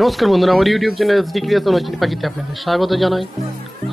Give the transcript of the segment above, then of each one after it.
নমস্কার বন্ধুরা, আমার ইউটিউব চ্যানেল এসডি ক্রিয়েশন অচিন পাখিতে আপনাদের স্বাগত জানাই।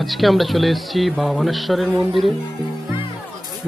আজকে আমরা চলে এসেছি বাবা মানেশ্বরের মন্দিরে।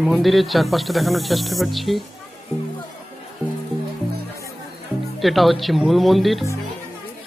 মন্দিরের চারপাশটা দেখানোর চেষ্টা করছি। এটা হচ্ছে মূল মন্দির।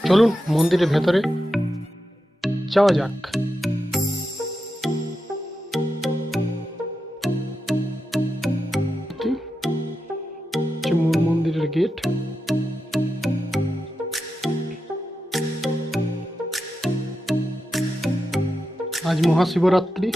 চলুন মন্দিরের ভেতরে যাওয়া যাক। মূল মন্দিরের গেট। আজ মহাশিবরাত্রি,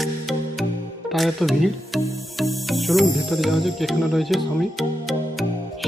তাই এত ভিড়। চলুন, ভেতরে যাওয়া যাক, এখানে রয়েছে স্বামী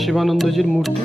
শিবানন্দজির মূর্তি।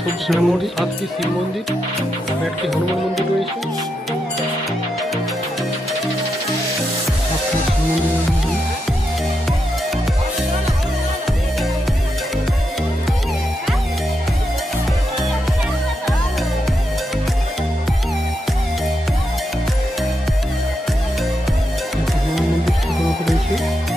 সব শিব মন্দির সাতটি শিব মন্দির। একটি হনুমান মন্দির রয়েছে।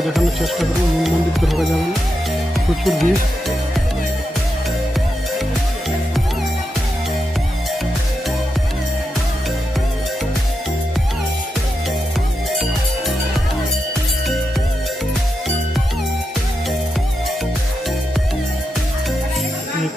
ঢুকে দেখানোর চেষ্টা করব মূল মন্দির তো ঢোকা যাবে না। প্রচুর ভিড়।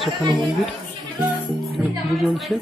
এখানে মন্দির। চলছে।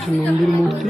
হচ্ছে নন্দীর মূর্তি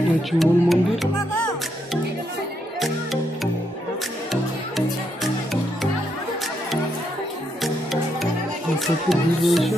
এই হচ্ছে মূল মন্দির এখানে প্রচুর ভিড় রয়েছে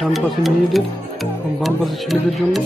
ডান পাশে মেয়েদের এবং বাম পাশে ছেলেদের জন্য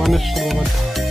Banishment.